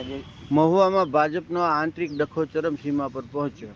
અને જે મહુવામાં ભાજપનો આંતરિક ડખો ચરમસીમા પર પહોંચ્યો.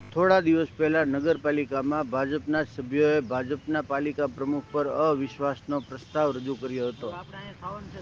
થોડા દિવસ પહેલા નગરપાલિકામાં ભાજપના સભ્યોએ ભાજપના પાલિકા પ્રમુખ પર અવિશ્વાસનો પ્રસ્તાવ રજૂ કર્યો હતો,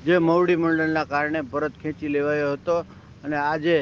જે મવડી મંડળના કારણે પરત ખેંચી લેવાયો હતો અને આજે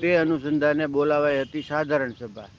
તે અનુસંધાને બોલાવાઈ હતી સાધારણ સભા,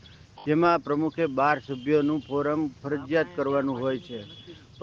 જેમાં પ્રમુખે બાર સભ્યોનું ફોરમ ફરજિયાત કરવાનું હોય છે.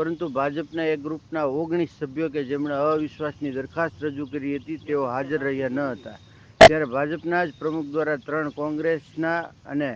પરંતુ ભાજપના એક ગ્રુપના ઓગણીસ સભ્યો કે જેમણે અવિશ્વાસની દરખાસ્ત રજૂ કરી હતી, તેઓ હાજર રહ્યા ન હતા. ત્યારે ભાજપના જ પ્રમુખ દ્વારા ત્રણ કોંગ્રેસના અને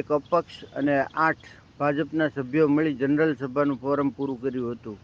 એક અપક્ષ અને આઠ ભાજપના સભ્યો મળી જનરલ સભાનું ફોરમ પૂરું કર્યું હતું.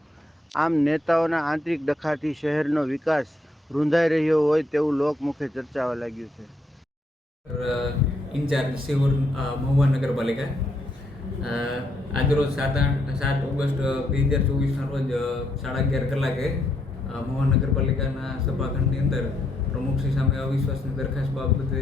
આમ નેતાઓના આંતરિક ડખાથી શહેરનો વિકાસ રૂંધાઈ રહ્યો હોય તેવું લોકમુખે ચર્ચાવા લાગ્યું છે. ઇન્ચાર્જ સિહોર મહુવા નગરપાલિકા. આજરોજ સાત આઠ સાત ઓગસ્ટ બે હજાર ચોવીસના રોજ સાડા અગિયાર કલાકે મહાનગરપાલિકાના સભાખંડની અંદર પ્રમુખશ્રી સામે અવિશ્વાસની દરખાસ્ત બાબતે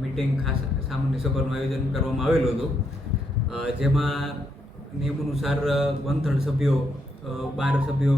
મિટિંગ ખાસ સામાન્ય સભાનું આયોજન કરવામાં આવેલું હતું. જેમાં નિયમ અનુસાર અ, વન થર્ડ સભ્યો બાર સભ્યો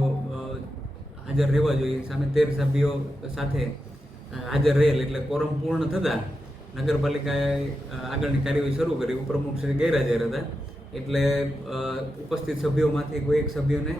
હાજર રહેવા જોઈએ. સામે તેર સભ્યો સાથે હાજર રહેલ એટલે કોરમ પૂર્ણ થતાં નગરપાલિકાએ આગળની કાર્યવાહી શરૂ કરી. ઉપપ્રમુખ શ્રી ગેરહાજર હતા. એટલે ઉપસ્થિત સભ્યોમાંથી કોઈ એક સભ્યોને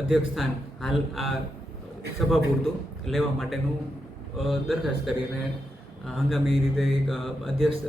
અધ્યક્ષ સ્થાન હાલ આ સભા પૂરતું લેવા માટેનું દરખાસ્ત કરી અને હંગામી રીતે એક અધ્યક્ષની અધ્યક્ષ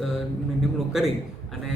નિમણૂક કરી અને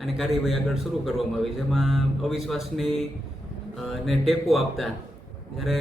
આની કાર્યવાહી આગળ શરૂ કરવામાં આવી. જેમાં અવિશ્વાસની ને ટેકો આપતા જ્યારે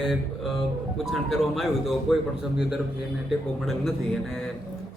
પૂછાણ કરવામાં આવ્યું તો કોઈ પણ સભ્ય તરફથી એને ટેકો મળેલ નથી અને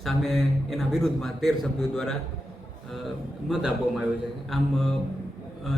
સામે એના વિરુદ્ધમાં તેર સભ્યો દ્વારા મત આપવામાં આવ્યો છે. આમ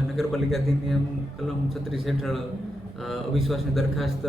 નગરપાલિકા અધિનિયમ કલમ છત્રીસ હેઠળ અવિશ્વાસની દરખાસ્ત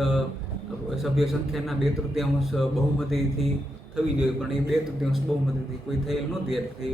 સભ્ય સંખ્યાના બે તૃતીયાંશ બહુમતીથી થવી જોઈએ, પણ એ બે તૃતીયાંશ બહુમતીથી કોઈ થયેલ નહોતી. એટલે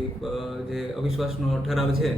જે અવિશ્વાસનો ઠરાવ છે,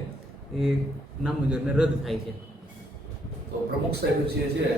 એ નામંજૂરને રદ થાય છે. તો પ્રમુખ સાહેબ જે છે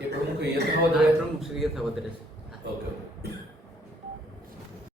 એ પ્રમુખ યથાવત પ્રમુખ શ્રી યથાવત રહેશે.